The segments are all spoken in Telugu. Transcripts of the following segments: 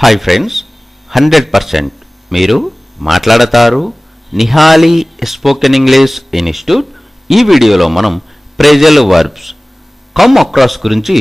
హాయ్ ఫ్రెండ్స్ హండ్రెడ్ పర్సెంట్ మీరు మాట్లాడతారు. నిహాలి స్పోకెన్ ఇంగ్లీష్ ఇన్స్టిట్యూట్ ఈ వీడియోలో మనం ప్రేజల్ వర్బ్స్ కమ్ అక్రాస్ గురించి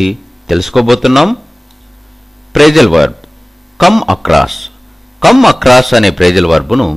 తెలుసుకోబోతున్నాం. Phrasal verb come across come across అనే ప్రేజల్ వర్బ్ను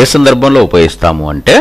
ఏ సందర్భంలో ఉపయోగిస్తాము అంటే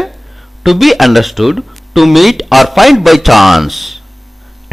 to be understood to meet or find by chance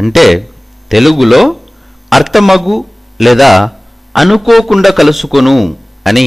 అంటే తెలుగులో అర్థమగు లేదా అనుకోకుండా కలుసుకొను అని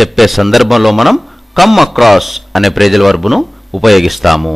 చెప్పే సందర్భంలో మనం కమ్ అక్రాస్ అనే ప్రేజల్ వర్బును ఉపయోగిస్తాము.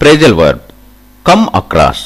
Phrasal verb come across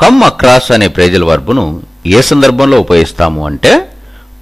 come across అనే ప్రేజల్ వర్బును ఏ సందర్భంలో ఉపయోగిస్తాము అంటే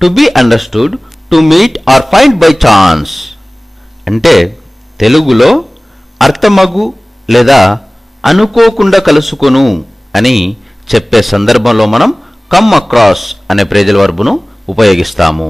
to be understood to meet or find by chance అంటే తెలుగులో అర్థమగు లేదా అనుకోకుండా కలుసుకొను అని చెప్పే సందర్భంలో మనం కమ్ అక్రాస్ అనే ప్రేజల్ వర్బును ఉపయోగిస్తాము.